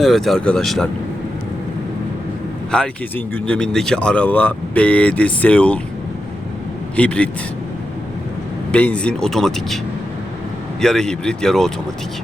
Evet arkadaşlar. Herkesin gündemindeki araba BYD Seul hibrit. Benzin otomatik. Yarı hibrit, yarı otomatik.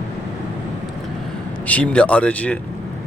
Şimdi aracı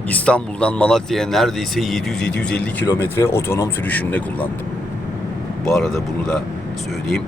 İstanbul'dan Malatya'ya neredeyse 700-750 kilometre otonom sürüşünde kullandım. Bu arada bunu da söyleyeyim.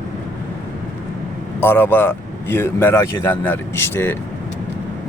Arabayı merak edenler, işte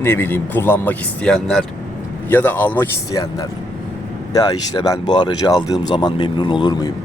ne bileyim kullanmak isteyenler ya da almak isteyenler. Ya işte ben bu aracı aldığım zaman memnun olur muyum?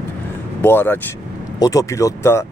Bu araç otopilotta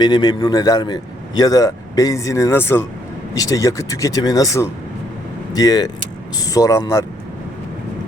beni memnun eder mi? Ya da benzini nasıl, işte yakıt tüketimi nasıl diye soranlar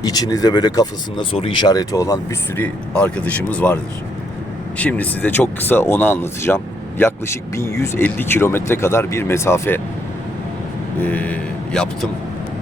içinizde böyle kafasında soru işareti olan bir sürü arkadaşımız vardır. Şimdi size çok kısa onu anlatacağım. Yaklaşık 1150 kilometre kadar bir mesafe e, yaptım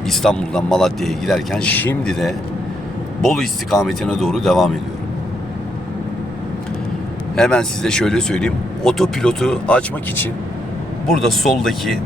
İstanbul'dan Malatya'ya giderken. Şimdi de Bolu istikametine doğru devam ediyorum. Hemen size şöyle söyleyeyim. Otopilotu açmak için burada soldaki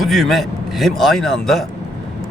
bu düğme hem aynı anda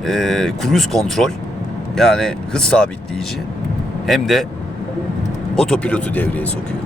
e, cruise kontrol yani hız sabitleyici hem de otopilotu devreye sokuyor.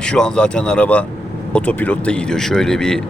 Şu an zaten araba otopilotta gidiyor. Şöyle bir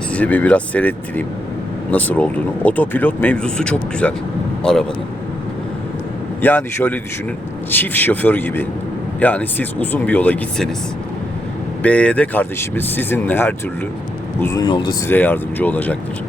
size bir biraz seyrettireyim nasıl olduğunu. Otopilot mevzusu çok güzel arabanın. Yani şöyle düşünün çift şoför gibi. Yani siz uzun bir yola gitseniz BYD kardeşimiz sizinle her türlü uzun yolda size yardımcı olacaktır.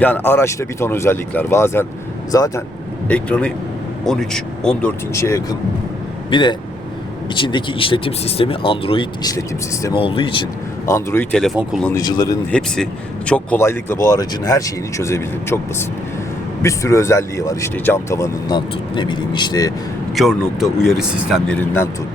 Yani araçta bir ton özellikler. Bazen zaten ekranı 13-14 inçe yakın. Bir de içindeki işletim sistemi Android işletim sistemi olduğu için Android telefon kullanıcılarının hepsi çok kolaylıkla bu aracın her şeyini çözebilir. Çok basit. Bir sürü özelliği var. İşte cam tavanından tut, ne bileyim işte kör nokta uyarı sistemlerinden tut.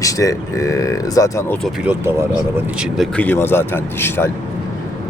İşte e, zaten otopilot da var arabanın içinde. Klima zaten dijital.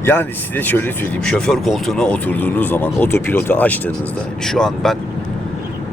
Yani size şöyle söyleyeyim. Şoför koltuğuna oturduğunuz zaman otopilotu açtığınızda şu an ben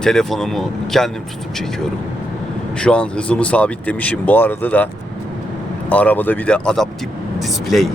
telefonumu kendim tutup çekiyorum. Şu an hızımı sabitlemişim. Bu arada da arabada bir de adaptif display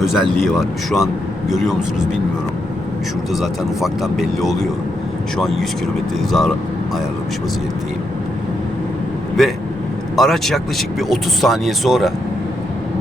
özelliği var. Şu an görüyor musunuz bilmiyorum. Şurada zaten ufaktan belli oluyor. Şu an 100 kilometre hıza ayarlamış vaziyetteyim. Ve araç yaklaşık bir 30 saniye sonra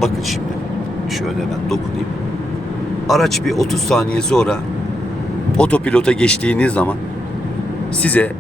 bakın şimdi şöyle ben dokunayım. Araç bir 30 saniye sonra otopilota geçtiğiniz zaman size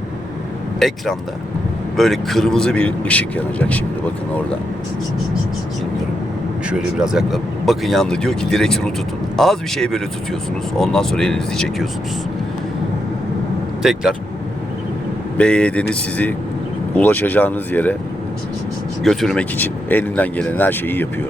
ekranda böyle kırmızı bir ışık yanacak şimdi bakın orada. Şöyle biraz yakla. Bakın yandı diyor ki direksiyonu tutun. Az bir şey böyle tutuyorsunuz. Ondan sonra elinizi çekiyorsunuz. Tekrar BYD'niz sizi ulaşacağınız yere götürmek için elinden gelen her şeyi yapıyor.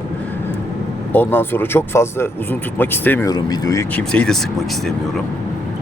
Ondan sonra çok fazla uzun tutmak istemiyorum videoyu. Kimseyi de sıkmak istemiyorum.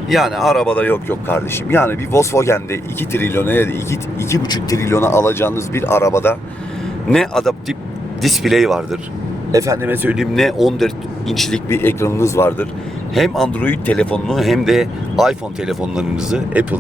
Yani arabada yok yok kardeşim. Yani bir Volkswagen'de 2 trilyona ya da 2, 2,5 trilyona alacağınız bir arabada ne adaptif display vardır. Efendime söyleyeyim ne 14 inçlik bir ekranınız vardır. Hem Android telefonunu hem de iPhone telefonlarınızı Apple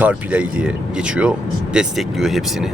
CarPlay diye geçiyor. Destekliyor hepsini.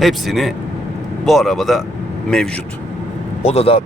Hepsini bu arabada mevcut. O da da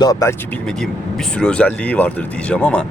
daha belki bilmediğim bir sürü özelliği vardır diyeceğim ama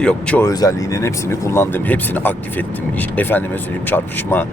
yok çoğu özelliğinin hepsini kullandım. Hepsini aktif ettim. Efendime söyleyeyim çarpışma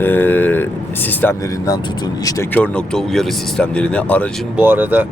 e, sistemlerinden tutun işte kör nokta uyarı sistemlerine. Aracın bu arada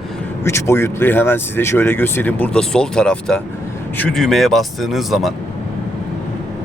3 boyutlu hemen size şöyle göstereyim. Burada sol tarafta şu düğmeye bastığınız zaman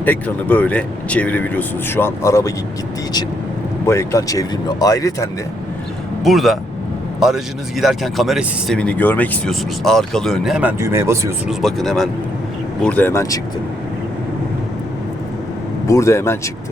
ekranı böyle çevirebiliyorsunuz. Şu an araba git- gittiği için bu ekran çevrilmiyor. Ayrıca de burada aracınız giderken kamera sistemini görmek istiyorsunuz. Arkalı önlü hemen düğmeye basıyorsunuz. Bakın hemen burada hemen çıktı. Burada hemen çıktı.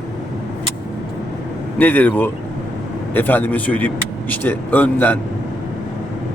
Nedir bu? Efendime söyleyeyim işte önden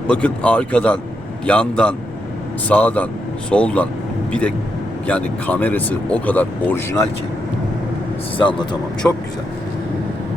bakın arkadan, yandan, sağdan, soldan bir de yani kamerası o kadar orijinal ki size anlatamam. Çok güzel.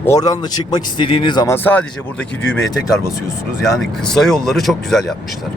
Oradan da çıkmak istediğiniz zaman sadece buradaki düğmeye tekrar basıyorsunuz. Yani kısa yolları çok güzel yapmışlar.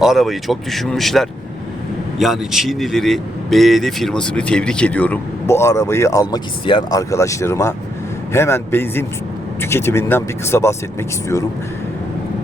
Arabayı çok düşünmüşler. Yani Çinlileri BYD firmasını tebrik ediyorum. Bu arabayı almak isteyen arkadaşlarıma hemen benzin tü- tüketiminden bir kısa bahsetmek istiyorum.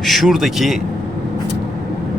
Şuradaki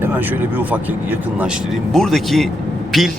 hemen şöyle bir ufak yakınlaştırayım. Buradaki pil,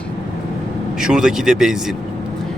şuradaki de benzin.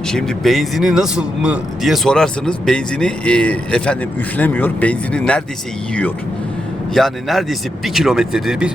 Şimdi benzini nasıl mı diye sorarsanız benzini e, efendim üflemiyor. Benzini neredeyse yiyor. Yani neredeyse bir kilometrede bir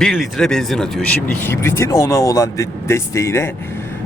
bir litre benzin atıyor. Şimdi hibritin ona olan de- desteğine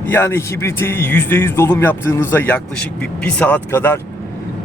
yani hibriti yüzde yüz dolum yaptığınızda yaklaşık bir, bir saat kadar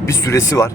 bir süresi var.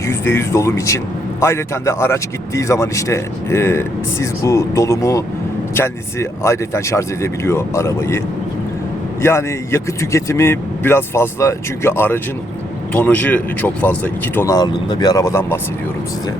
Yüzde yüz dolum için. Ayrıca de araç gittiği zaman işte e, siz bu dolumu kendisi ayrıca şarj edebiliyor arabayı. Yani yakıt tüketimi biraz fazla çünkü aracın tonajı çok fazla. 2 ton ağırlığında bir arabadan bahsediyorum size.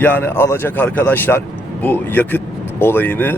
Yani alacak arkadaşlar bu yakıt olayını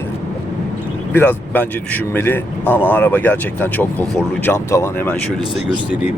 biraz bence düşünmeli ama araba gerçekten çok konforlu. Cam tavan hemen şöyle size göstereyim.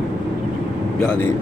Yani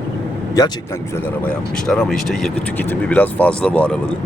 gerçekten güzel araba yapmışlar ama işte yakıt tüketimi biraz fazla bu arabanın.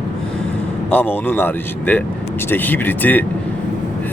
Ama onun haricinde işte hibriti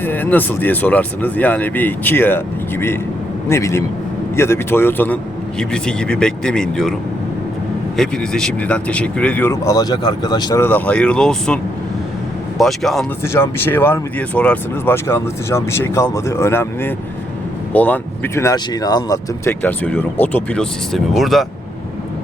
e, nasıl diye sorarsınız yani bir Kia gibi ne bileyim ya da bir Toyota'nın hibriti gibi beklemeyin diyorum. Hepinize şimdiden teşekkür ediyorum. Alacak arkadaşlara da hayırlı olsun. Başka anlatacağım bir şey var mı diye sorarsınız. Başka anlatacağım bir şey kalmadı. Önemli olan bütün her şeyini anlattım. Tekrar söylüyorum. Otopilot sistemi burada.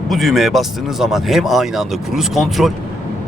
Bu düğmeye bastığınız zaman hem aynı anda cruise kontrol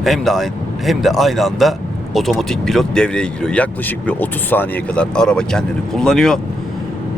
hem de aynı, hem de aynı anda otomatik pilot devreye giriyor. Yaklaşık bir 30 saniye kadar araba kendini kullanıyor.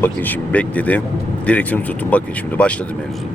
Bakın şimdi bekledim. Direksiyonu tuttum. Bakın şimdi başladı mevzu.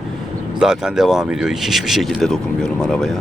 Zaten devam ediyor. Hiçbir şekilde dokunmuyorum arabaya.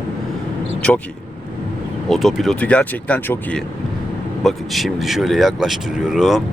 Çok iyi. Otopilotu gerçekten çok iyi. Bakın şimdi şöyle yaklaştırıyorum.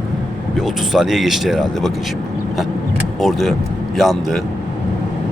Bir 30 saniye geçti herhalde. Bakın şimdi. Heh, orada yandı.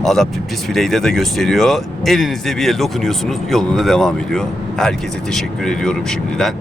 Adaptif display'de de gösteriyor. Elinizde bir el dokunuyorsunuz. Yoluna devam ediyor. Herkese teşekkür ediyorum şimdiden.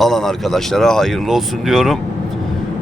Alan arkadaşlara hayırlı olsun diyorum.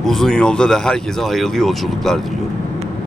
Uzun yolda da herkese hayırlı yolculuklar diliyorum.